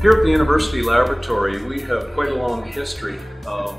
Here at the University Laboratory, we have quite a long history of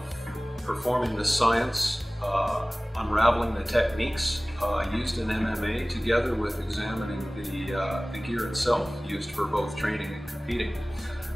performing the science, uh, unraveling the techniques uh, used in MMA together with examining the, uh, the gear itself used for both training and competing.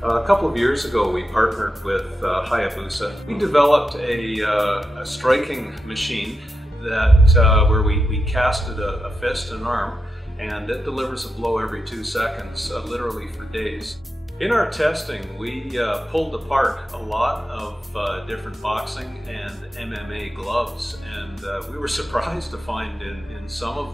Uh, a couple of years ago, we partnered with uh, Hayabusa. We developed a, uh, a striking machine that where we, we casted a, a, fist and arm, and it delivers a blow every two seconds, literally for days. In our testing, we uh, pulled apart a lot of uh, different boxing and MMA gloves, and uh, we were surprised to find in, in some of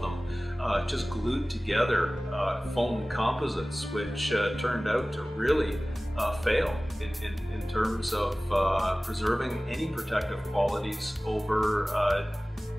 them uh, just glued together uh, foam composites, which uh, turned out to really fail in, in, in, terms of preserving any protective qualities over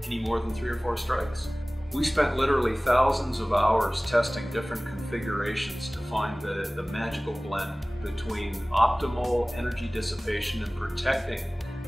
any more than three or four strikes. We spent literally thousands of hours testing different configurations to find the, the magical blend between optimal energy dissipation and protecting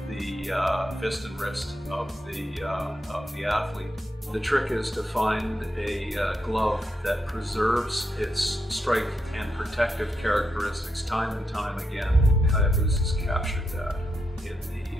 the uh, fist and wrist of the, uh, of the athlete. The trick is to find a uh, glove that preserves its strike and protective characteristics time and time again. Hayabusa has captured that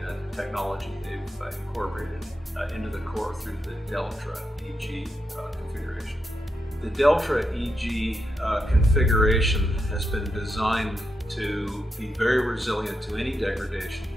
uh, technology they've uh, incorporated into the core through the Deltra EG uh, configuration. The Deltra EG uh, configuration has been designed to be very resilient to any degradation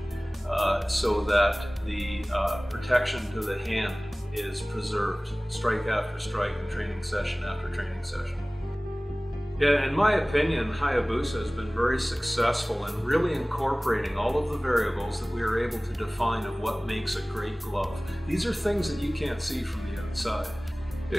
uh, so that the protection to the hand is preserved strike after strike and training session after training session. Yeah, in my opinion, Hayabusa has been very successful in really incorporating all of the variables that we are able to define of what makes a great glove. These are things that you can't see from the outside.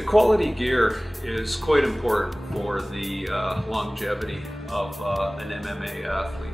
Quality gear is quite important for the uh, longevity of uh, an MMA athlete.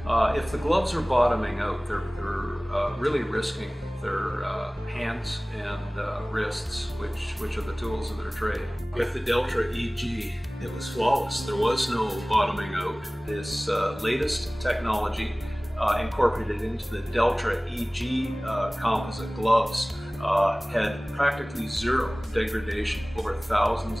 Uh, if the gloves are bottoming out, they're, they're uh, really risking their uh, hands and uh, wrists, which, which are the tools of their trade. With the Deltra EG, it was flawless. There was no bottoming out. This uh, latest technology uh, incorporated into the Deltra EG uh, composite gloves uh, had practically zero degradation over thousands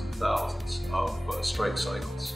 and thousands of strike cycles.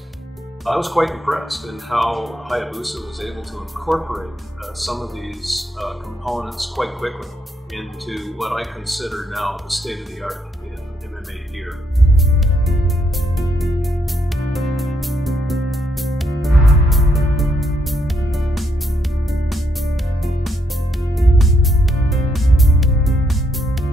I was quite impressed in how Hayabusa was able to incorporate uh, some of these uh, components quite quickly into what I consider now the state of the art in MMA gear.